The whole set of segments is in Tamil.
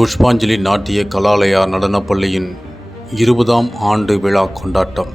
புஷ்பாஞ்சலி நாட்டிய கலாலயா நடனப்பள்ளியின் இருபதாம் ஆண்டு விழா கொண்டாட்டம்.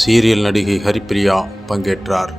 சீரியல் நடிகை ஹரிப்பிரியா பங்கேற்றார்.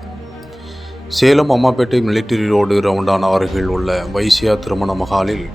சேலம் அம்மாப்பேட்டை மிலிட்டரி ரோடு ரவுண்டான அருகில் உள்ள வைசியா திருமண மகாலில்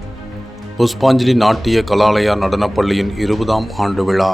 புஷ்பாஞ்சலி நாட்டிய கலாலயா நடனப்பள்ளியின் இருபதாம் ஆண்டு விழா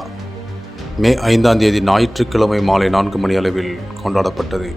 மே ஐந்தாம் தேதி ஞாயிற்றுக்கிழமை மாலை நான்கு மணி அளவில் கொண்டாடப்பட்டது.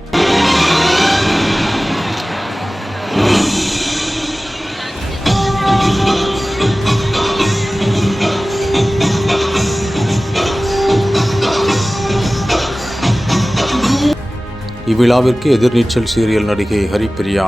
இவ்விழாவிற்கு எதிர்நீச்சல் சீரியல் நடிகை ஹரிப்பிரியா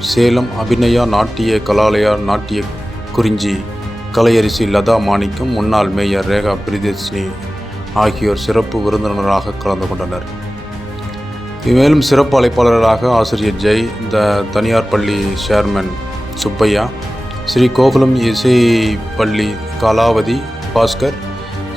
சேலம் அபிநயா நாட்டிய கலாலயா நாட்டிய குறிஞ்சி கலையரிசி லதா மாணிக்கம் முன்னாள் மேயர் ரேகா பிரிதர்ஷினி ஆகியோர் சிறப்பு விருந்தினராக கலந்து கொண்டனர். மேலும் சிறப்பு அழைப்பாளராக ஆசிரியர் ஜெய் த தனியார் பள்ளி சேர்மன் சுப்பையா ஸ்ரீ கோகுலம் இசை பள்ளி கலாவதி பாஸ்கர்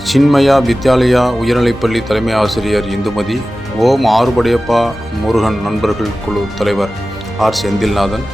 சின்மயா வித்யாலயா உயர்நிலைப்பள்ளி தலைமை ஆசிரியர் இந்துமதி ஓம் ஆறுபடையப்பா முருகன் நண்பர்கள் குழு தலைவர் ஆர். செந்தில்நாதன்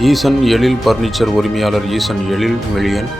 ஈசன் எழில் பர்னிச்சர் உரிமையாளர் ஈசன் எழில் வெளியன்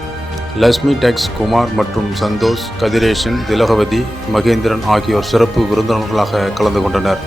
லக்ஷ்மி டெக்ஸ் குமார் மற்றும் சந்தோஷ் கதிரேஷன் திலகவதி மகேந்திரன் ஆகியோர் சிறப்பு விருந்தினர்களாக கலந்து கொண்டனர்.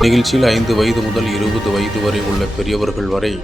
நிகழ்ச்சியில் ஐந்து வயது முதல் இருபது வயது வரை உள்ள பெரியவர்கள் வரை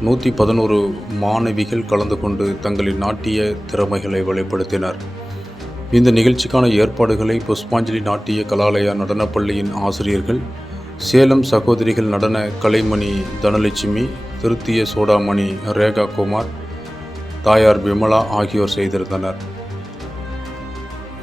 நூற்றி பதினோரு மாணவிகள் கலந்து கொண்டு தங்களின் நாட்டிய திறமைகளை வெளிப்படுத்தினர். இந்த நிகழ்ச்சிக்கான ஏற்பாடுகளை புஷ்பாஞ்சலி நாட்டிய கலாலயா நடனப்பள்ளியின் ஆசிரியர்கள் சேலம் சகோதரிகள் நடன கலைமணி தனலட்சுமி திருத்திய சோடாமணி ரேகா குமார் தாயார் விமலா ஆகியோர் செய்திருந்தனர்.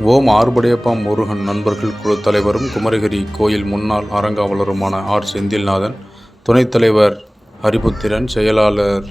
ஓம் ஆர்படையப்பா முருகன் நண்பர்கள் குழு தலைவரும் குமரகிரி கோயில் முன்னாள் அறங்காவலருமான ஆர். செந்தில்நாதன் துணைத் தலைவர் ஹரிபுத்திரன் செயலாளர்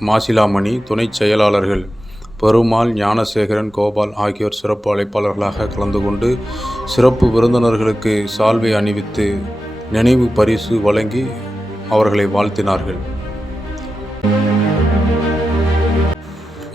மாசிலாமணி துணைச் செயலாளர்கள் பெருமாள் ஞானசேகரன் கோபால் ஆகியோர் சிறப்பு அழைப்பாளர்களாக கலந்து கொண்டு சிறப்பு விருந்தினர்களுக்கு சால்வை அணிவித்து நினைவு பரிசு வழங்கி அவர்களை வாழ்த்தினார்கள்.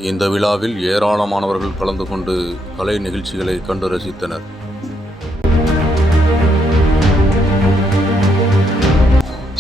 இந்த விழாவில் ஏராளமானவர்கள் கலந்து கொண்டு கலை நிகழ்ச்சிகளை கண்டு ரசித்தனர்.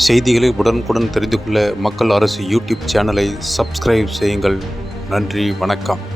செய்திகளை உடனுக்குடன் தெரிந்து கொள்ள மக்கள் அரசு யூடியூப் சேனலை சப்ஸ்கிரைப் செய்யுங்கள். நன்றி வணக்கம்.